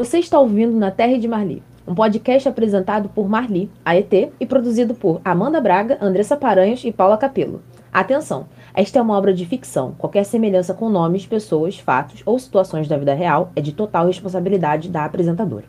Você está ouvindo Na Terra de Marli, um podcast apresentado por Marli, a ET, e produzido por Amanda Braga, Andressa Paranhos e Paula Capello. Atenção! Esta é uma obra de ficção. Qualquer semelhança com nomes, pessoas, fatos ou situações da vida real é de total responsabilidade da apresentadora.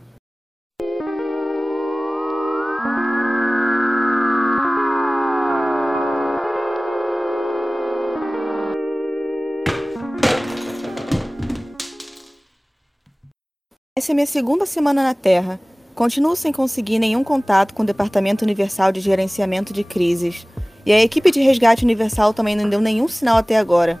Essa é minha segunda semana na Terra. Continuo sem conseguir nenhum contato com o Departamento Universal de Gerenciamento de Crises. E a equipe de resgate universal também não deu nenhum sinal até agora.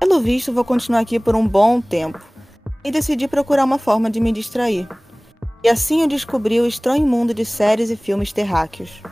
Pelo visto, vou continuar aqui por um bom tempo. E decidi procurar uma forma de me distrair. E assim eu descobri o estranho mundo de séries e filmes terráqueos.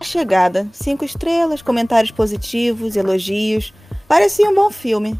A chegada, cinco estrelas, comentários positivos, elogios. Parecia um bom filme.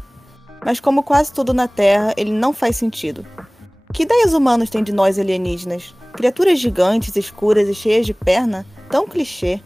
Mas como quase tudo na Terra, ele não faz sentido. Que ideias humanos têm de nós alienígenas? Criaturas gigantes, escuras e cheias de perna? Tão clichê.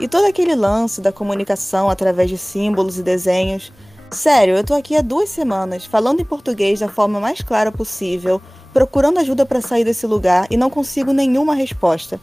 E todo aquele lance da comunicação através de símbolos e desenhos. Sério, eu tô aqui há duas semanas, falando em português da forma mais clara possível, procurando ajuda para sair desse lugar e não consigo nenhuma resposta.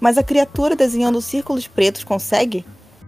Mas a criatura desenhando círculos pretos consegue?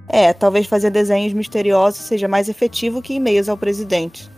É, talvez fazer desenhos misteriosos seja mais efetivo que e-mails ao presidente.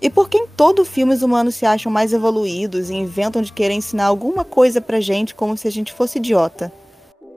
E por que em todo filme os humanos se acham mais evoluídos e inventam de querer ensinar alguma coisa pra gente como se a gente fosse idiota?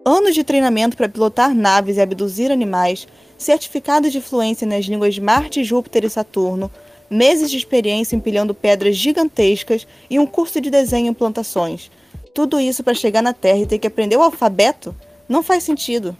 Anos de treinamento para pilotar naves e abduzir animais, certificados de fluência nas línguas Marte, Júpiter e Saturno, meses de experiência empilhando pedras gigantescas e um curso de desenho em plantações. Tudo isso para chegar na Terra e ter que aprender o alfabeto? Não faz sentido.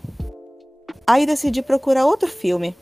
Aí decidi procurar outro filme,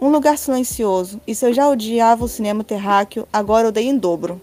um lugar silencioso, e se eu já odiava o cinema terráqueo, agora odeio em dobro.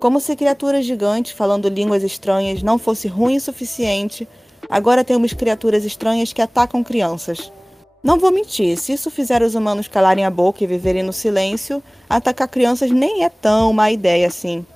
Como se criaturas gigantes falando línguas estranhas não fosse ruim o suficiente, agora temos criaturas estranhas que atacam crianças. Não vou mentir, se isso fizer os humanos calarem a boca e viverem no silêncio, atacar crianças nem é tão má ideia assim.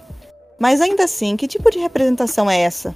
Mas ainda assim, que tipo de representação é essa?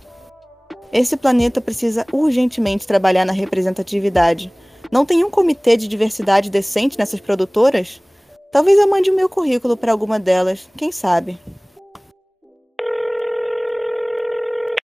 Esse planeta precisa urgentemente trabalhar na representatividade não tem um comitê de diversidade decente nessas produtoras? Talvez eu mande o meu currículo para alguma delas, quem sabe?